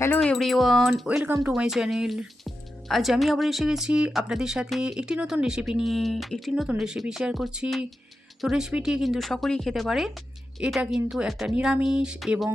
Hello everyone welcome to my channel আজ আমি আবার এসে গেছি আপনাদের সাথে একটি নতুন রেসিপি নিয়ে, একটি নতুন রেসিপি শেয়ার করছি। তো রেসিপিটি কিন্তু সকলেই খেতে পারে। এটা কিন্তু একটা নিরামিষ এবং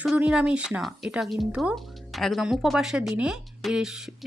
শুধু নিরামিষ না, এটা কিন্তু একদম উপবাসের দিনে এই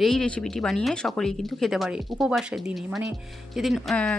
এই রেসিপিটি বানিয়ে সকলেই কিন্তু খেতে পারে, উপবাসের দিনে। মানে যেদিন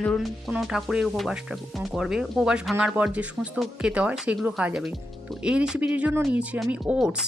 ধরুন কোনো ঠাকুরের উপবাসটা করবে, উপবাস ভাঙার পর যে সমস্ত খেতে হয় সেগুলো খাওয়া যাবে। তো এই রেসিপিটির জন্য নিয়েছি আমি ওটস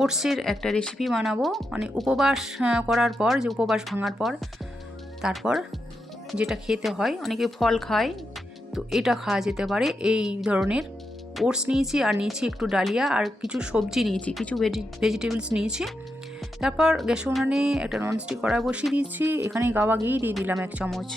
ওটসের একটা রেসিপি বানাবো। মানে উপবাস করার পর, যে উপবাস ভাঙার পর, তারপর যেটা খেতে হয়, অনেকে ফল খায়, তো এটা খাওয়া যেতে পারে। এই ধরনের ওটস নিয়েছি, আর নিয়েছি একটু ডালিয়া, আর কিছু সবজি নিয়েছি, কিছু ভেজি ভেজিটেবলস নিয়েছি। তারপর গ্যাস উনানে একটা ননস্টিক কড়া বসিয়ে দিয়েছি এখানে গাওয়া ঘি দিয়ে দিলাম এক চামচ।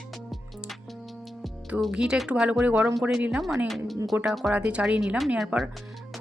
তো ঘিটা একটু ভালো করে গরম করে নিলাম মানে গোটা কড়াতে চাড়িয়ে নিলাম, নেওয়ার পর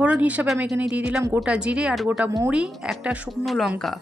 ফোড়ন হিসাবে আমি এখানে দিয়ে দিলাম গোটা জিরে আর গোটা মৌরি একটা শুকনো লঙ্কা।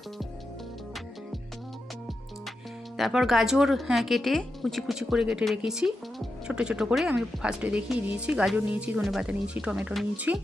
তারপর গাজর হ্যাঁ, কেটে কুচি কুচি করে কেটে রেখেছি। ছোট ছোট করে আমি ফার্স্টে দেখিয়ে দিয়েছি। গাজর নিয়েছি ধনে পাতা নিয়েছি টমেটো নিয়েছি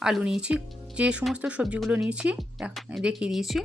আলু নিয়েছি যে সমস্ত সবজিগুলো নিয়েছি দেখ- দেখিয়ে দিয়েছি।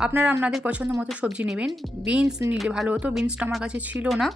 আপনারা আপনাদের পছন্দ মতো সবজি নেবেন। বিনস নিলে ভালো হতো বিনসটা আমার কাছে ছিল না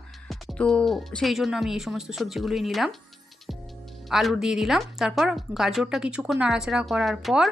তো সেই জন্য আমি এই সমস্ত সবজিগুলোই নিলাম। আলু দিয়ে দিলাম। তারপর গাজরটা কিছুক্ষণ নাড়াচাড়া করার পর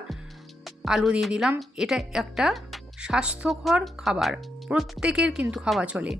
আলু দিয়ে দিলাম। এটা একটা স্বাস্থ্যকর খাবার। প্রত্যেকের কিন্তু খাওয়া চলে।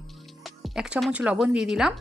এক চামচ লবণ দিয়ে দিলাম।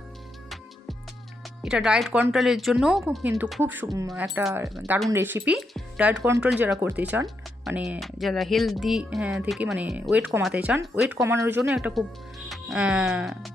এটা ডায়েট কন্ট্রোলের জন্য কিন্তু খুব একটা দারুণ রেসিপি ডায়েট কন্ট্রোল যারা করতে চান মানে যারা হেলদি থেকে মানে ওয়েট কমাতে চান ওয়েট কমানোর জন্য একটা খুব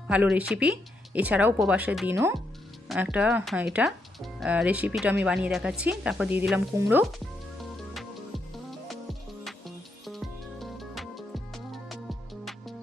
ভালো রেসিপি এছাড়াও উপবাসের দিনও একটা হ্যাঁ, এটা রেসিপিটা আমি বানিয়ে দেখাচ্ছি। তারপর দিয়ে দিলাম কুমড়ো।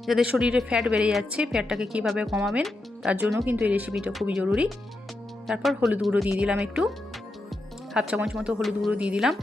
যাদের শরীরে ফ্যাট বেড়ে যাচ্ছে ফ্যাটটাকে কীভাবে কমাবেন তার জন্য কিন্তু এই রেসিপিটা খুবই জরুরি। তারপর হলুদ গুঁড়ো দিয়ে দিলাম একটু। হাফ চামচ মতো হলুদ গুঁড়ো দিয়ে দিলাম।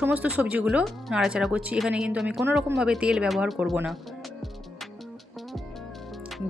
সমস্ত সবজিগুলো নাড়াচাড়া করছি। এখানে কিন্তু আমি কোনো রকমভাবে তেল ব্যবহার করব না।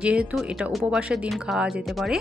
যেহেতু এটা উপবাসের দিন খাওয়া যেতে পারে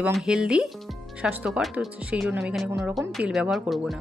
এবং হেলদি স্বাস্থ্যকর, তো সেই জন্য আমি এখানে কোনো রকম তেল ব্যবহার করব না।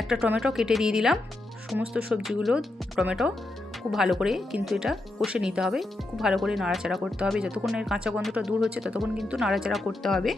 একটা টমেটো কেটে দিয়ে দিলাম। সমস্ত সবজিগুলো টমেটো খুব ভালো করে কিন্তু এটা কষে নিতে হবে। খুব ভালো করে নাড়াচাড়া করতে হবে। যতক্ষণ এর কাঁচা গন্ধটা দূর হচ্ছে, ততক্ষণ কিন্তু নাড়াচাড়া করতে হবে।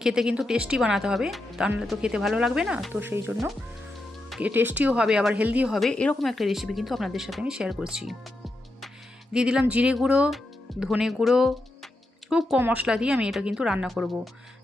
খেতে কিন্তু টেস্টি বানাতে হবে। তা নাহলে তো খেতে ভালো লাগবে না। তো সেই জন্য টেস্টিও হবে, আবার হেলদিও হবে। এরকম একটা রেসিপি কিন্তু আপনাদের সাথে আমি শেয়ার করছি। দিয়ে দিলাম জিরে গুঁড়ো। ধনে গুঁড়ো, খুব কম মশলা দিয়ে আমি এটা কিন্তু রান্না করব।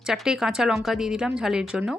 চারটে কাঁচা লঙ্কা দিয়ে দিলাম ঝালের জন্য।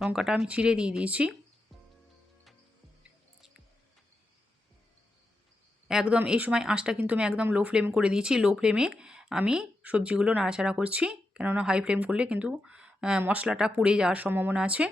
লঙ্কাটা আমি চিড়ে দিয়ে দিয়েছি। একদম এই সময় আঁচটা কিন্তু আমি একদম লো ফ্লেম করে দিয়েছি। লো ফ্লেমে আমি সবজিগুলো নাড়াচাড়া করছি, কেননা হাই ফ্লেম করলে কিন্তু মশলাটা পুড়ে যাওয়ার সম্ভাবনা আছে।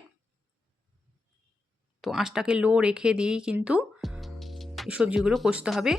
তো আঁচটাকে লো রেখে দিয়েই কিন্তু সবজিগুলো কষতে হবে।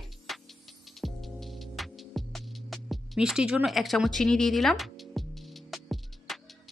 মিষ্টির জন্য এক চামচ চিনি দিয়ে দিলাম।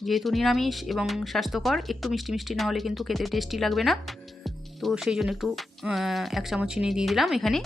যেহেতু নিরামিষ এবং স্বাস্থ্যকর, একটু মিষ্টি মিষ্টি না হলে কিন্তু খেতে টেস্টি লাগবে না। তো সেই জন্য একটু এক চামচ চিনি দিয়ে দিলাম এখানে।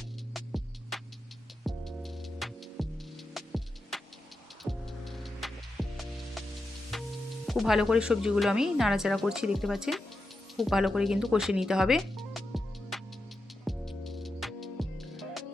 খুব ভালো করে সবজিগুলো আমি নাড়াচাড়া করছি, দেখতে পাচ্ছেন? খুব ভালো করে কিন্তু কষে নিতে হবে।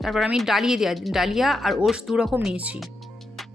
তারপর আমি ডালিয়ে দেওয়া ডালিয়া আর ওটস দু রকম নিয়েছি।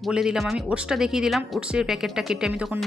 বলে দিলাম আমি, ওটসটা দেখিয়ে দিলাম, ওটসের প্যাকেটটা কেটে আমি তখন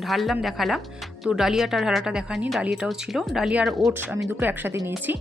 ঢাললাম, দেখালাম। তো ডালিয়াটা, ঢালাটা দেখানি ডালিয়াটাও ছিল। ডালিয়া আর ওটস আমি দুটো একসাথে নিয়েছি।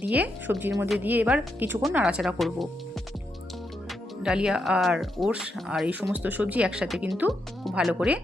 দিয়ে সবজির মধ্যে দিয়ে এবার কিছুক্ষণ নাড়াচাড়া করব। ডালিয়া আর ওটস আর এই সমস্ত সবজি একসাথে কিন্তু খুব ভালো করে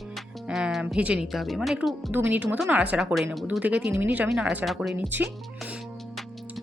ভেজে নিতে হবে। মানে একটু দু মিনিট মতো নাড়াচাড়া করে নেব। দু থেকে তিন মিনিট আমি নাড়াচাড়া করে নিচ্ছি।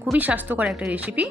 খুবই স্বাস্থ্যকর একটা রেসিপি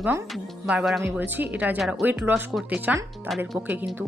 এবং বারবার আমি বলছি, এটা যারা ওয়েট লস করতে চান, তাদের পক্ষে কিন্তু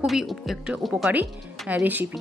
খুবই একটা উপকারী রেসিপি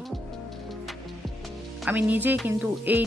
আমি নিজেই কিন্তু এই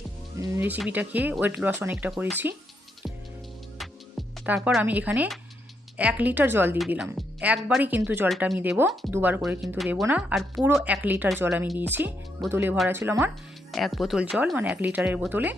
রেসিপিটা খেয়ে ওয়েট লস অনেকটা করেছি। তারপর আমি এখানে এক লিটার জল দিয়ে দিলাম। একবারই কিন্তু জলটা আমি দেবো, দুবার করে কিন্তু দেবো না, আর পুরো এক লিটার জল আমি দিয়েছি। বোতলে ভরা ছিল আমার, এক বোতল জল মানে এক লিটারের বোতলে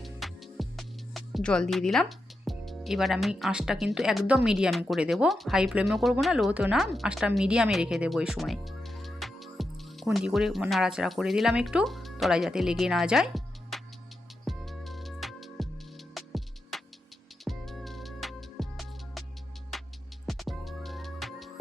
জল দিয়ে দিলাম। এবার আমি আঁচটা কিন্তু একদম মিডিয়ামে করে দেবো। হাই ফ্লেমেও করব না লোতেও না। আঁচটা মিডিয়ামে রেখে দেবো এই সময়। খুন্তি করে নাড়াচাড়া করে দিলাম একটু, তলায় যাতে লেগে না যায়।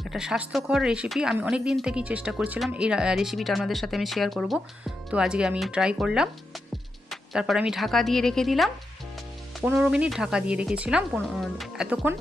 একটা স্বাস্থ্যকর রেসিপি আমি অনেক দিন থেকেই চেষ্টা করছিলাম এই রেসিপিটা আপনাদের সাথে আমি শেয়ার করব। তো আজকে আমি ট্রাই করলাম। তারপর আমি ঢাকা দিয়ে রেখে দিলাম। পনেরো মিনিট ঢাকা দিয়ে রেখেছিলাম এতক্ষণ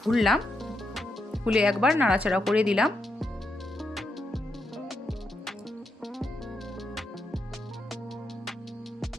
ঘুরলাম, খুলে একবার নাড়াচাড়া করে দিলাম।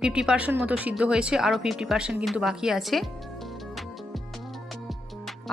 ফিফটি পার্সেন্ট মতো সিদ্ধ হয়েছে আরও ফিফটি পার্সেন্ট কিন্তু বাকি আছে।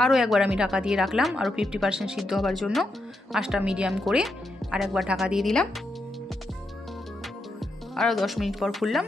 আরও একবার আমি ঢাকা দিয়ে রাখলাম আরও ফিফটি পার্সেন্ট সিদ্ধ হওয়ার জন্য, আঁচটা মিডিয়াম করে আর একবার ঢাকা দিয়ে দিলাম। আরও দশ মিনিট পর খুললাম।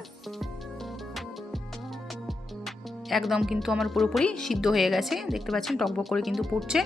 একদম কিন্তু আমার পুরোপুরি সিদ্ধ হয়ে গেছে। দেখতে পাচ্ছেন টকবক করে কিন্তু পড়ছে।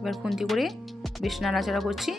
এবার খুন্তি করে বেশ নাড়াচাড়া করছি।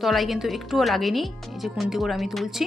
তলায় কিন্তু একটুও লাগেনি, এই যে খুন্তি করে আমি তুলছি।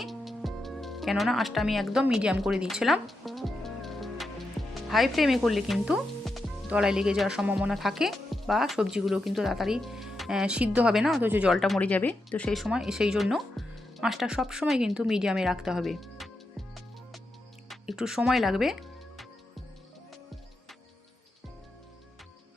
কেননা আঁচটা আমি একদম মিডিয়াম করে দিয়েছিলাম। হাই ফ্লেমে করলে কিন্তু তলায় লেগে যাওয়ার সম্ভাবনা থাকে বা সবজিগুলো কিন্তু তাড়াতাড়ি সিদ্ধ হবে না, অথচ জলটা মরে যাবে। তো সেই সময়, সেই জন্য আঁচটা সবসময় কিন্তু মিডিয়ামে রাখতে হবে। একটু সময় লাগবে।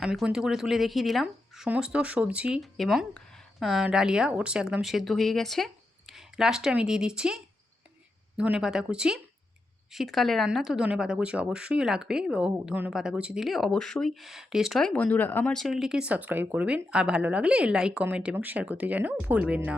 আমি খুন্তি করে তুলে দেখিয়ে দিলাম। সমস্ত সবজি এবং ডালিয়া ওটস একদম সেদ্ধ হয়ে গেছে। লাস্টে আমি দিয়ে দিচ্ছি ধনে পাতা কুচি। শীতকালে রান্না তো ধনে পাতা কুচি অবশ্যই লাগবে। ধনে পাতা কুচি দিলে অবশ্যই টেস্ট হয়। বন্ধুরা, আমার চ্যানেলটিকে সাবস্ক্রাইব করবেন। আর ভালো লাগলে লাইক কমেন্ট এবং শেয়ার করতে যেন ভুলবেন না।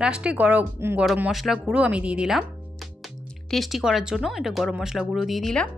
লাস্টে গরম গরম মশলা গুঁড়ো আমি দিয়ে দিলাম। টেস্টি করার জন্য এটা গরম মশলা গুঁড়ো দিয়ে দিলাম।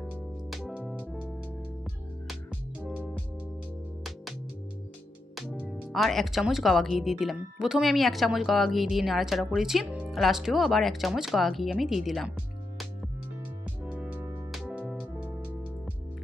আর এক চামচ গাওয়া ঘি দিয়ে দিলাম। প্রথমে আমি এক চামচ গাওয়া ঘি দিয়ে নাড়াচাড়া করেছি, লাস্টেও আবার এক চামচ গাওয়া ঘি আমি দিয়ে দিলাম।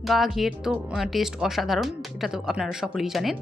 গা ঘিয়ের তো টেস্ট অসাধারণ, এটা তো আপনারা সকলেই জানেন।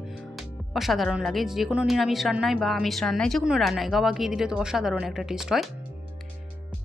অসাধারণ লাগে, যে কোনো নিরামিষ রান্নায় বা আমিষ রান্নায়, যে কোনো রান্নায় গাওয়া ঘি দিলে তো অসাধারণ একটা টেস্ট হয়।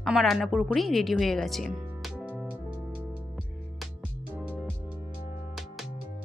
আমার রান্না পুরোপুরি রেডি হয়ে গেছে।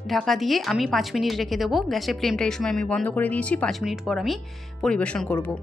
ঢাকা দিয়ে আমি পাঁচ মিনিট রেখে দেবো। গ্যাসের ফ্লেমটা এই সময় আমি বন্ধ করে দিয়েছি। পাঁচ মিনিট পর আমি পরিবেশন করব।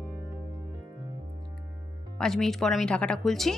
পাঁচ মিনিট পর আমি ঢাকাটা খুলছি।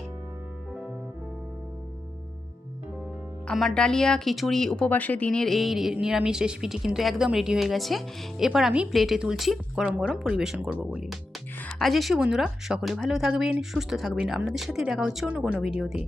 আমার ডালিয়া, খিচুড়ি উপবাসের দিনের এই নিরামিষ রেসিপিটি কিন্তু একদম রেডি হয়ে গেছে। এবার আমি প্লেটে তুলছি। গরম গরম পরিবেশন করব বলে। আজ এসে বন্ধুরা সকলে ভালো থাকবেন, সুস্থ থাকবেন। আপনাদের সাথে দেখা হচ্ছে অন্য কোনো ভিডিওতে।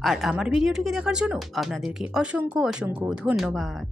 আর আমার ভিডিওটিকে দেখার জন্য আপনাদেরকে অসংখ্য অসংখ্য ধন্যবাদ।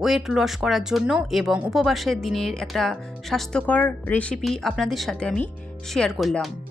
ওয়েট লস করার জন্য এবং উপবাসের দিনের একটা স্বাস্থ্যকর রেসিপি আপনাদের সাথে আমি শেয়ার করলাম।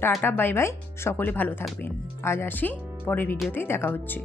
Tata bye bye. সকলে ভালো থাকবেন। আজ আসি পরের ভিডিওতেই দেখা হচ্ছে।